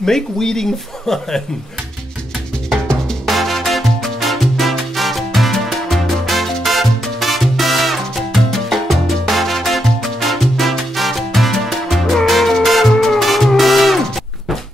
Make weeding fun.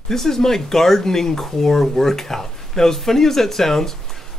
This is my gardening core workout. Now, as funny as that sounds,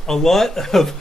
a lot of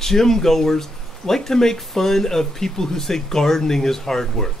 gym goers like to make fun of people who say gardening is hard work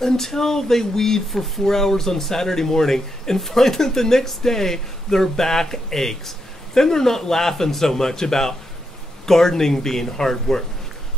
until they weed for four hours on Saturday morning and find that the next day their back aches. Then they're not laughing so much about gardening being hard work.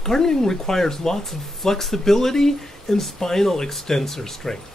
Gardening requires lots of flexibility and spinal extensor strength.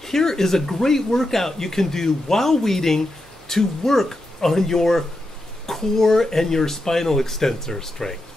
Here is a great workout you can do while weeding to work on your core and your spinal extensor strength.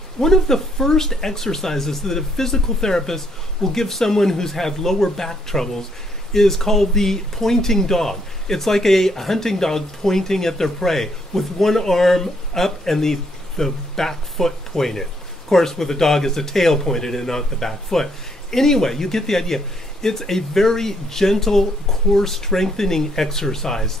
One of the first exercises that a physical therapist will give someone who's had lower back troubles is called the pointing dog. It's like a hunting dog pointing at their prey with one arm up and the, the back foot pointed. Of course, with a dog, it's the tail pointed and not the back foot. Anyway, you get the idea. It's a very gentle core strengthening exercise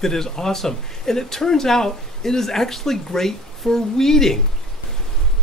that is awesome. And it turns out it is actually great for weeding.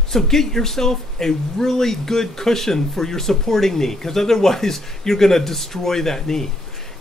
So get yourself a really good cushion for your supporting knee because otherwise you're going to destroy that knee.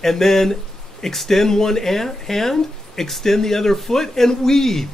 And then extend one hand, extend the other foot, and weed.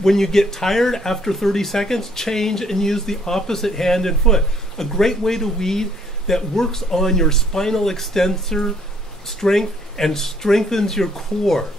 When you get tired after 30 seconds, change and use the opposite hand and foot. A great way to weed that works on your spinal extensor strength and strengthens your core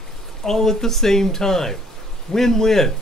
all at the same time. Win win.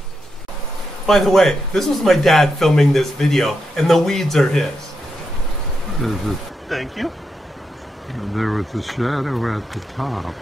By the way, this was my dad filming this video, and the weeds are his. There's Thank you. a, there was a shadow at the top.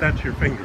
That's your finger.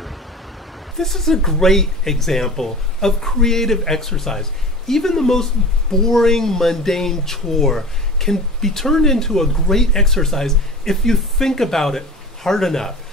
This is a great example of creative exercise. Even the most boring, mundane chore can be turned into a great exercise if you think about it hard enough.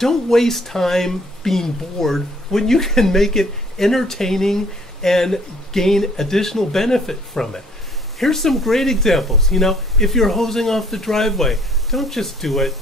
Don't waste time being bored when you can make it entertaining and gain additional benefit from it. Here's some great examples. You know, if you're hosing off the driveway, don't just do it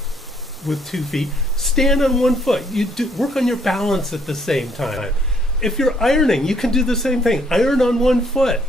with two feet. Stand on one foot. You do work on your balance at the same time. If you're ironing, you can do the same thing. Iron on one foot.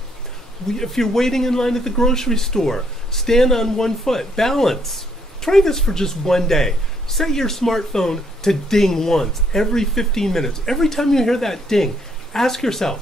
If you're waiting in line at the grocery store, stand on one foot. Balance. Try this for just one day. Set your smartphone to ding once every 15 minutes. Every time you hear that ding, ask yourself,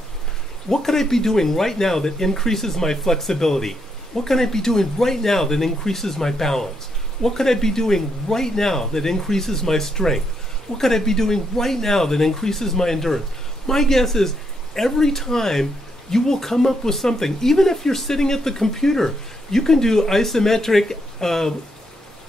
what could I be doing right now that increases my flexibility? What can I be doing right now that increases my balance? What could I be doing right now that increases my strength? What could I be doing right now that increases my endurance? My guess is every time you will come up with something, even if you're sitting at the computer, you can do isometric uh,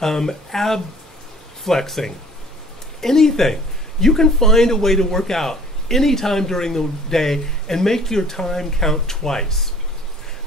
um, ab flexing, anything. You can find a way to work out anytime during the day and make your time count twice.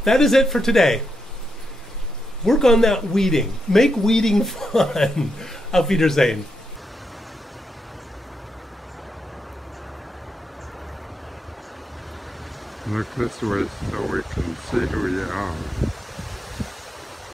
That is it for today. Work on that weeding. Make weeding fun. Auf Wiedersehen. Look this way so we can see who you are.